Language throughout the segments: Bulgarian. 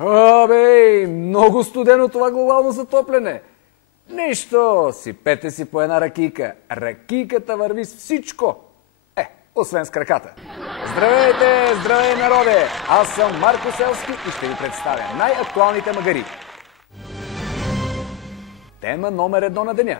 Абе, много студено това глобално затопляне. Нищо, сипете си по една ракийка. Ракийката върви с всичко. Е, освен с краката. Здравейте, здравей народе! Аз съм Марко Селски и ще ви представя най-актуалните магари. Тема номер едно на деня.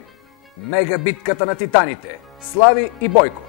Мега битката на титаните. Слави и Бойко.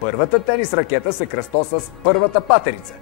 Първата тенис ракета се кръсто с първата патерица.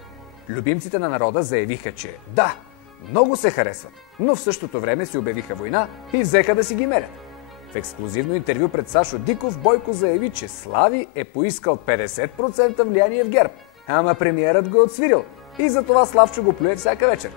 Любимците на народа заявиха, че да, много се харесват, но в същото време си обявиха война и взеха да си ги мерят. В ексклюзивно интервю пред Сашо Диков Бойко заяви, че Слави е поискал 50% влияние в ГЕРБ, ама премиерът го е отсвирил и затова Славчо го плюе всяка вечер.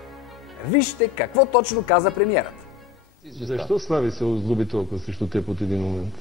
Вижте какво точно каза премиерът. Защо Слави се озлоби толкова срещу теб от един момент?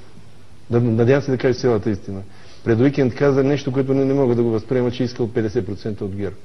Надявам се да кажеш цялата истина. Пред уикенд каза нещо, което не, не мога да го възприема, че искал 50% от ГЕРБ.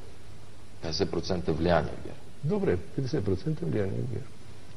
50% влияние в ГЕРБ. Добре, 50% влияние в ГЕРБ.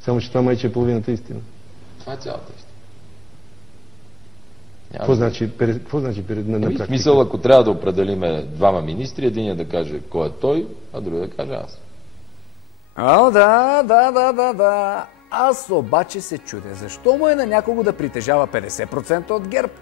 Само, че това майче е половината истина. Това е цялата истина. Какво значи, какво значи перед на, на Ами, в практика? смисъл, ако трябва да определиме двама министри, един да каже кой е той, а другия да каже аз. О, да, да, да, да, да. Аз обаче се чудя, защо му е на някого да притежава 50% от ГЕРБ?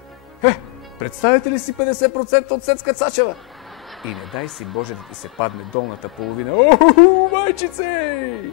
Е, представете ли си 50% от Сецка Цачева? И не дай си Боже да ти се падне долната половина. О, майчице!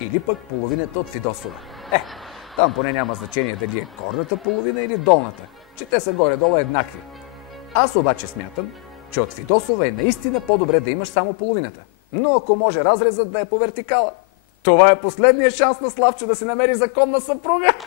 Или пък половината от Фидосова. Е, там поне няма значение дали е горната половина или долната, че те са горе-долу еднакви. Аз обаче смятам, че от Фидосова е наистина по-добре да имаш само половината. Но ако може разрезът да е по вертикала. Това е последният шанс на Славчо да си намери законна съпруга.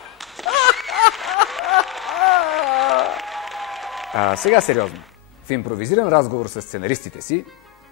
А сега сериозно. В импровизиран разговор с сценаристите си,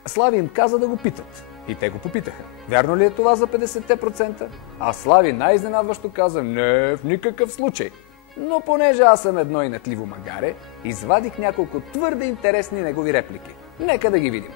Слави им каза да го питат. И те го попитаха. Вярно ли е това за 50%? А Слави най-изненадващо каза, не, в никакъв случай. Но понеже аз съм едно инатливо магаре, извадих няколко твърде интересни негови реплики. Нека да ги видим.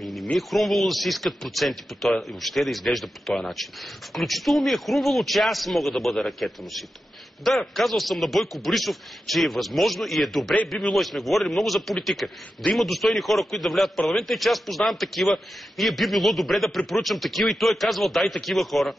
И не ми е хрумвало да се искат проценти по този, и въобще да изглежда по този начин. Включително ми е хрумвало, че аз мога да бъда ракетоносител. Да, казал съм на Бойко Борисов, че е възможно и е добре, би било и сме говорили много за политика. Да има достойни хора, които да влядат в парламента и че аз познавам такива и е би било добре да препоръчам такива и той е казвал дай такива хора.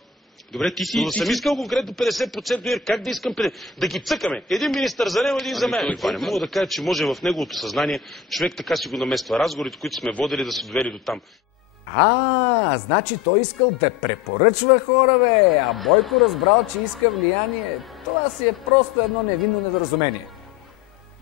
Добре, ти си... Но ти съм си- искал конкретно 50% и как да искам 50%? Да ги цъкаме. Един министър за него, един за мен. Това не какво мога да кажа, че може в неговото съзнание човек така си го намества. Разговорите, които сме водили да се довели до там. А, значи той искал да препоръчва хора, бе, а Бойко разбрал, че иска влияние. Това си е просто едно невинно недоразумение.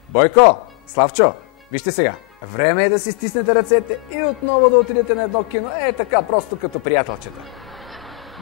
Бойко, Славчо, вижте сега. Време е да си стиснете ръцете и отново да отидете на едно кино. Е, така, просто като приятелчета.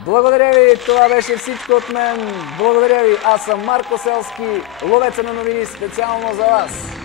Благодаря ви, това беше всичко от мен. Благодаря ви, аз съм Марко Селски, ловеца на новини специално за вас.